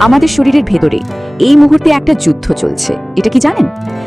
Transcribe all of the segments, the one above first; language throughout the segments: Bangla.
আমাদের শরীরের ভেতরে এই মুহূর্তে একটা যুদ্ধ চলছে। এটা কি জানেন?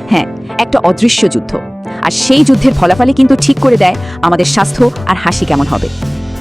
হ্যাঁ একটা অদৃশ্য যুদ্ধ। আর সেই যুদ্ধের ফলাফলে কিন্তু ঠিক করে দেয় আমাদের স্বাস্থ্য আর হাসি কেমন হবে।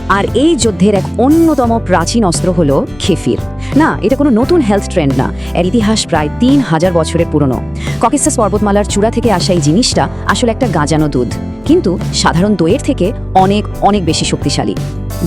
আর এই যুদ্ধের এক অন্যতম প্রাচীন অস্ত্র হল খেফির। না, এটা কোনো নতুন হেলথ ট্রেন্ড না। এর ইতিহাস প্রায় তিন হাজার বছরের পুরনো। ককেসাস পর্বতমালার চূড়া থেকে আসা এই জিনিসটা আসলে একটা গাঁজানো দুধ। কিন্তু সাধারণ দইয়ের থেকে অনেক অনেক বেশি শক্তিশালী।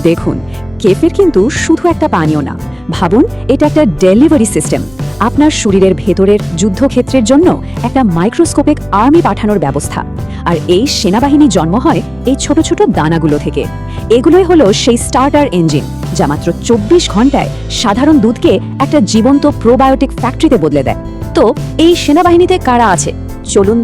দেখুন কেফির কিন্তু শুধু একটা পানীয় না। ভাবুন, এটা একটা ডেলিভারি সিস্টেম। আপনার শরীরের ভেতরের যুদ্ধক্ষেত্রের জন্য একটা মাইক্রোস্কোপিক আর্মি পাঠানোর ব্যবস্থা। আর এই সেনাবাহিনী জন্ম হয় এই ছোট ছোট দানাগুলো থেকে। এগুলোই হলো সেই স্টার্টার ইঞ্জিন যা মাত্র চব্বিশ ঘন্টায় সাধারণ দুধকে একটা জীবন্ত প্রোবায়োটিক ফ্যাক্টরিতে বদলে দেয়। তো এই সেনাবাহিনীতে কারা আছে? চলুন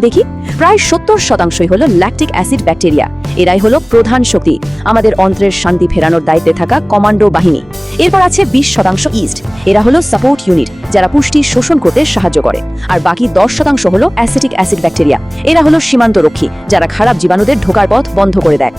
দেখি। প্রায় সত্তর শতাংশই হলো ল্যাকটিক অ্যাসিড ব্যাকটেরিয়া এরাই হলো প্রধান শক্তি। আমাদের অন্ত্রের শান্তি ফেরানোর দায়িত্বে থাকা কমান্ডো বাহিনী। এরপর আছে বিশ শতাংশ ইস্ট। এরা হলো সাপোর্ট ইউনিট, যারা পুষ্টি শোষণ করতে সাহায্য করে। আর বাকি দশ শতাংশ হলো অ্যাসিটিক অ্যাসিড ব্যাকটেরিয়া। এরা হলো সীমান্তরক্ষী, যারা খারাপ জীবাণুদের ঢোকার পথ বন্ধ করে দেয়।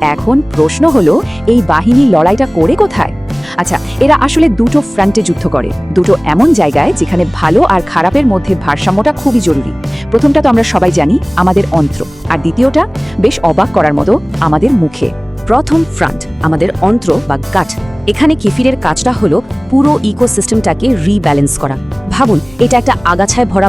এখন প্রশ্ন হলো, এই বাহিনী লড়াইটা করে কোথায়? আচ্ছা এরা আসলে দুটো ফ্রন্টে যুদ্ধ করে। দুটো এমন জায়গায় যেখানে ভালো আর খারাপের মধ্যে ভারসাম্যটা খুবই জরুরি। প্রথমটা তো আমরা সবাই জানি, আমাদের অন্ত্র। আর দ্বিতীয়টা, বেশ অবাক করার মতো আমাদের মুখে। প্রথম ফ্রন্ট, আমাদের অন্ত্র বা গাট। এখানে কেফিরের কাজটা হলো পুরো ইকোসিস্টেমটাকে রিব্যালেন্স করা। ভাবুন, এটা একটা আগাছায় ভরা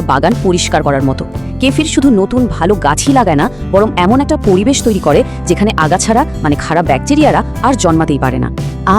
বাগান পরিষ্কার করার মতো। কেফির শুধু নতুন ভালো গাছই লাগায় না, বরং এমন একটা পরিবেশ তৈরি করে যেখানে আগাছারা মানে খারাপ ব্যাকটেরিয়ারা আর জন্মাতেই পারে না।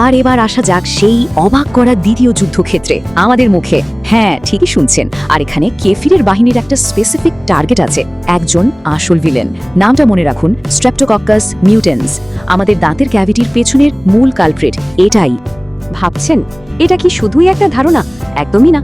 আর এবার আসা যাক সেই অবাক করা দ্বিতীয় যুদ্ধক্ষেত্রে, আমাদের মুখে। হ্যাঁ ঠিকই শুনছেন। আর এখানে কেফিরের বাহিনীর একটা স্পেসিফিক টার্গেট আছে, একজন আসল ভিলেন নামটা মনে রাখুন স্ট্রেপ্টোকক্কাস মিউটেন্স আমাদের দাঁতের ক্যাভিটির পেছনের মূল কালপ্রেট এটাই। ভাবছেন, এটা কি শুধুই একটা ধারণা? একদমই না।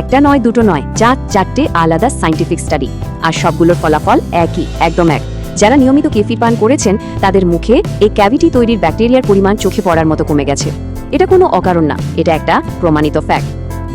একটা নয়, দুটো নয়, চার, চারটে আলাদা সাইন্টিফিক স্টাডি আর সবগুলোর ফলাফল একই, একদম এক। যারা নিয়মিত কেফির পান করেছেন, তাদের মুখে এই ক্যাভিটি তৈরির ব্যাকটেরিয়ার পরিমাণ চোখে পড়ার মতো কমে গেছে। এটা কোনো অকারণ না, এটা একটা প্রমাণিত ফ্যাক্ট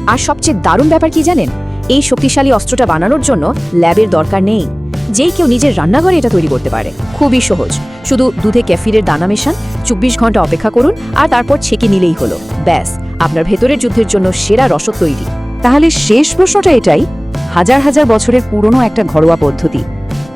আর সবচেয়ে দারুণ ব্যাপার কি জানেন? এই শক্তিশালী অস্ত্রটা বানানোর জন্য ল্যাবের দরকার নেই। যেই কেউ নিজের রান্নাঘরে এটা তৈরি করতে পারে। খুবই সহজ। শুধু দুধে ক্যাফিরের দানা মেশান, চব্বিশ ঘণ্টা অপেক্ষা করুন, আর তারপর ছেঁকে নিলেই হলো। ব্যাস, আপনার ভেতরের যুদ্ধের জন্য সেরা রসদ তৈরি। তাহলে শেষ প্রশ্নটা এটাই, হাজার হাজার বছরের পুরনো একটা ঘরোয়া পদ্ধতি।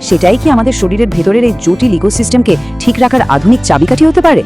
সেটাই কি আমাদের শরীরের ভেতরের এই জটিল ইকোসিস্টেমকে ঠিক রাখার আধুনিক চাবিকাঠি হতে পারে?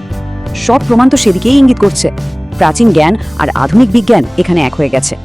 সব প্রমাণ তো সেদিকেই ইঙ্গিত করছে। প্রাচীন জ্ঞান আর আধুনিক বিজ্ঞান এখানে এক হয়ে গেছে।